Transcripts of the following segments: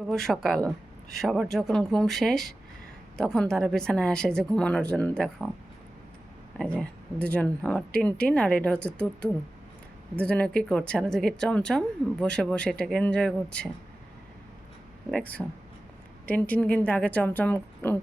শুভ সকাল। সবার যখন ঘুম শেষ তখন তারা বিছানায় আসে যে ঘুমানোর জন্য দেখো। এই যে দুজন আমার টিন টিন আর এটা হচ্ছে তুরতুর। দুজনে কী করছে? আর ওদিকে চমচম বসে বসে এটাকে এনজয় করছে। দেখছ? টিন টিন কিন্তু আগে চমচম উম,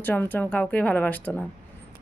চমচম কাউকেই ভালোবাসতো না।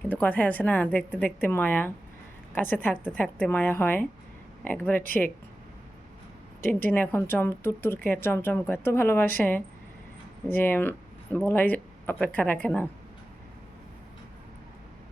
কিন্তু কথায় আছে না দেখতে দেখতে মায়া কাছে থাকতে থাকতে মায়া হয়। একবারে ঠিক। টিনটিন এখন চম, তুরতুরকে চমচমকে এত ভালোবাসে যে বলাই অপেক্ষা রাখে না।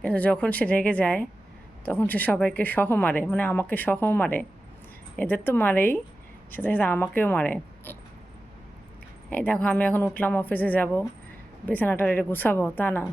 কিন্তু যখন সে রেগে যায়, তখন সে সবাইকে সহ মারে মানে আমাকে সহ মারে। এদের তো মারেই, সাথে সাথে আমাকেও মারে। এই দেখো, আমি এখন উঠলাম, অফিসে যাব, বিছানাটা রেডি গুছাবো, তা না।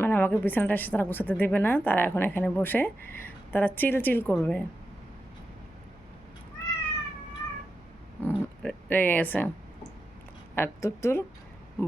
মানে আমাকে বিছানাটা সে তারা গুছাতে দেবে না, তারা এখন এখানে বসে, তারা চিল চিল করবে। রেগে গেছে আর তুরতুর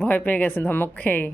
ভয় পেয়ে গেছে ধমক খেয়ে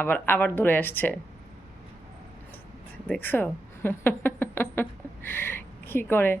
আবার আবার দূরে আসছে। দেখছ? কি করে।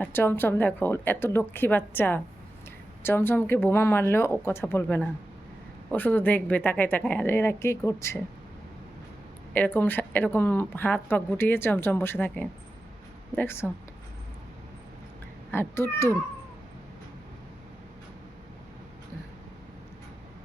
আর চমচম দেখো, এত লক্ষ্মী বাচ্চা। চমচমকে বোমা মারলেও ও কথা বলবে না। ও শুধু দেখবে, তাকায় তাকায়, আর এরা কী করছে? এরকম এরকম হাত পা গুটিয়ে চমচম বসে থাকে। দেখছ? আর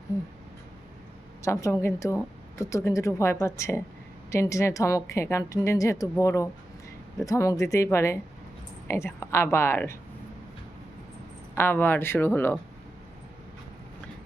হুম। চমচম কিন্তু তুত্তুর কিন্তু একটু ভয় পাচ্ছে। টিনটিনের ধমক খেয়ে, কারণ টিনটিন যেহেতু বড়, একটু ধমক দিতেই পারে। এই দেখো, আবার আবার শুরু হলো।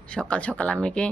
সকাল সকাল আমি কি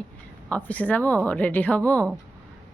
অফিসে যাব? রেডি হব?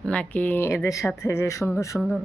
নাকি এদের সাথে যে সুন্দর সুন্দর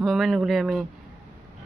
মোমেন্টগুলি আমি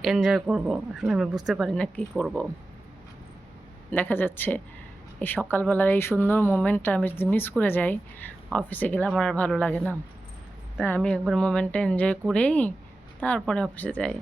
এনজয় করব? আসলে আমি বুঝতে পারি না কী করব। দেখা যাচ্ছে এই সকালবেলার এই সুন্দর মোমেন্টটা আমি যদি মিস করে যাই অফিসে গেলে আমার আর ভালো লাগে না। তাই আমি একবার মোমেন্টটা এনজয় করেই তারপরে অফিসে যাই।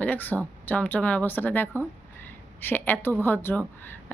দেখছ? চমচমের অবস্থাটা দেখো। সে এত ভদ্র।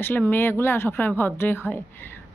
আসলে মেয়েগুলা সবসময় ভদ্রই হয়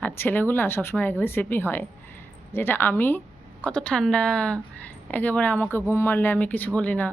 আর ছেলেগুলা সবসময় অ্যাগ্রেসিভই হয়। যেটা আমি কত ঠান্ডা, একেবারে আমাকে বোম মারলে আমি কিছু বলি না।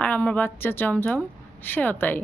আর আমার বাচ্চা চমচম, সেও তাই।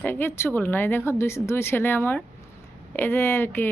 তাই কিচ্ছু বলি না। এই দেখো দুই দুই ছেলে আমার, এদেরকে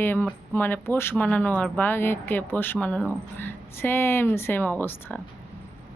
মানে পোষ মানানো আর বাঘকে পোষ মানানো সেম সেম অবস্থা।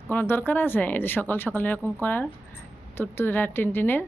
কোনো দরকার আছে? এই যে সকাল সকাল এরকম করার তুরতুরা টিনটিনের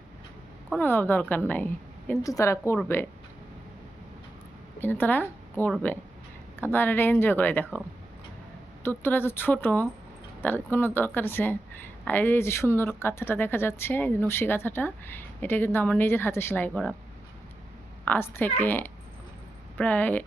কোনো দরকার নাই। কিন্তু তারা করবে। কিন্তু তারা করবে। কারণ তারা এটা এনজয় করে, দেখো। তুত্তুরা তো ছোটো, তার কোনো দরকার আছে? আর এই যে সুন্দর কাঁথাটা দেখা যাচ্ছে, এই যে নকশি কাঁথাটা, এটা কিন্তু আমার নিজের হাতে সেলাই করা। আজ থেকে প্রায়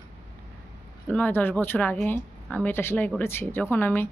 নয়, দশ বছর আগে আমি এটা সেলাই করেছি। যখন আমি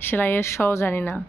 সেলাইয়ের সহ জানি না,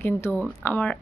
কিন্তু আমার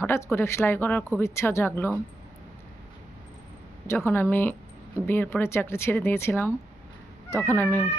হঠাৎ করে সেলাই করার খুব ইচ্ছা জাগলো। যখন আমি বিয়ের পরে চাকরি ছেড়ে দিয়েছিলাম, তখন আমি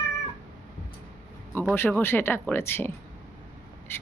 বসে বসে এটা করেছি।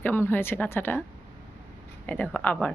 কেমন হয়েছে কাঁথাটা? এই দেখো, আবার।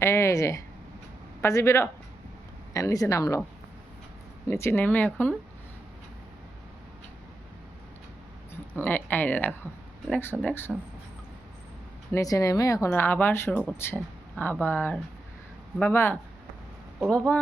এই যে, পাজি বেরো। নিচে নামলো। নিচে নেমে এখন এই- দেখো, দেখছ দেখছ? নিচে নেমে এখন আবার শুরু করছে। আবার, বাবা, ও বাবা,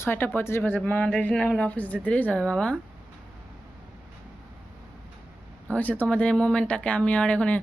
ছয়টা পঁয়ত্রিশ বাজে। মা রেডি না হলে অফিসে যেতে দেরি যাবে, বাবা। হয়েছে তোমাদের এই মোমেন্টটাকে আমি আর এখানে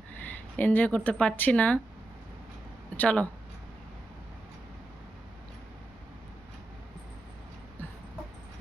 এনজয় করতে পারছি না। চলো।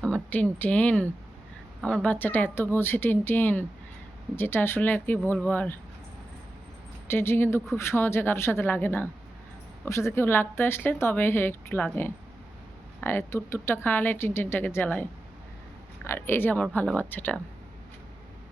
আমার টিন টিন আমার বাচ্চাটা এত বোঝে টিন টিন যেটা আসলে কি বলব আর। টিনটিন কিন্তু খুব সহজে কারোর সাথে লাগে না। ওর সাথে কেউ লাগতে আসলে তবে একটু লাগে। আর এই তুরতুরটা খাওয়ালে টিনটিনটাকে জ্বালায়। আর এই যে আমার ভালো বাচ্চাটা।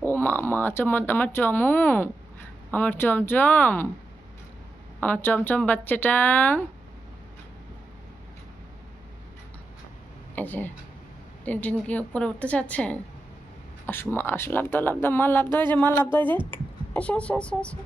ও মা মা চম আমার চমু, আমার চমচম আমার চমচম বাচ্চাটা। এই যে টিনটিন কি উপরে উঠতে চাচ্ছে? আসো মা, আসো লাভ দাও লাভ দাও, মা লাভ দাও যে মা লাভ দাও যে। এসো এসো এসো এসো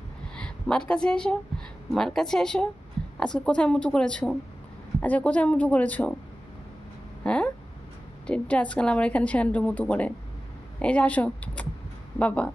মার কাছে এসো মার কাছে এসো। আজকে কোথায় মুটু করেছ? আজকে কোথায় মুটু করেছ? হ্যাঁ? টিনটা আজকাল আবার এখানে সেখানে মুতু করে। এই যে আসো। বাবা।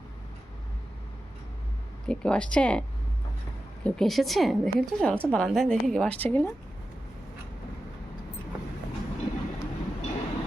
কে কেউ আসছে? কেউ কে এসেছে? দেখে তো চলো তো বারান্দায় দেখে কেউ আসছে কিনা।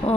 ও।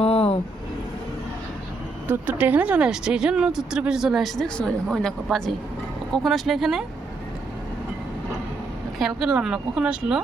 তুত্তুরটা এখানে চলে আসছে এই জন্য তুত্তুর পেছনে চলে আসছে দেখছ? ওই দেখো, ওই দেখো পাজি। কখন আসলে এখানে? খেয়াল করলাম না। কখন আসলো?